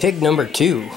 Pig number two.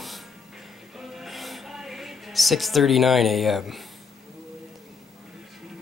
6.39 a.m.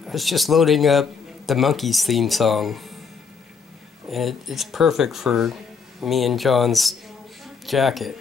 I was just loading up the Monkees theme song. And it, it's perfect for me and John's jacket.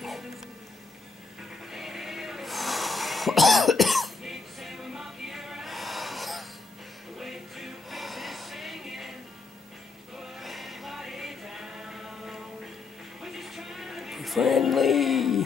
Friendly.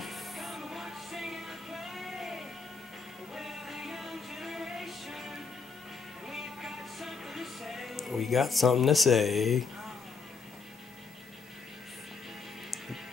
We got something to say.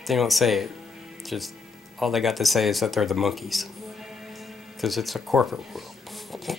They don't say it. Just all they got to say is that they're the Monkees. Because it's a corporate world.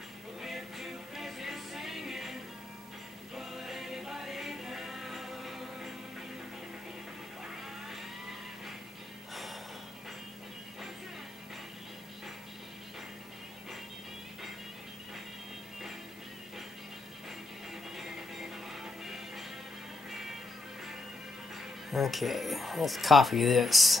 Okay, let's copy this.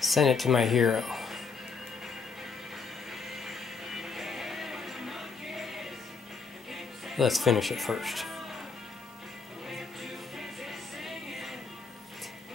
Send it to my hero. Let's finish it first.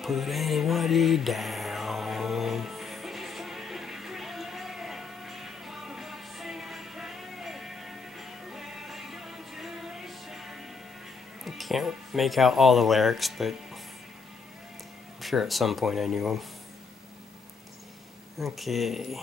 Put anybody down. I can't make out all the lyrics, but sure at some point I knew him. Okay.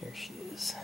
There she is.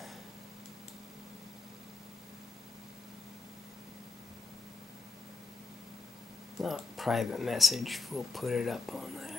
Not private message, we'll put it up on there.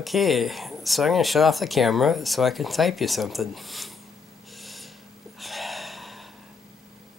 Okay, so I'm going to shut off the camera so I can type you something.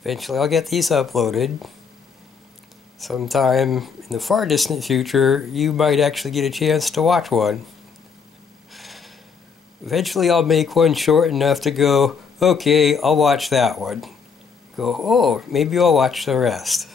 Eventually I'll get these uploaded. Sometime in the far distant future, you might actually get a chance to watch one. Eventually I'll make one short enough to go, okay, I'll watch that one. Go, oh, maybe I'll watch the rest.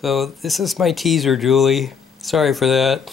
So this is my teaser, Julie. Sorry for that.